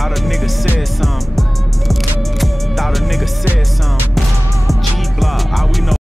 thought a nigga said something.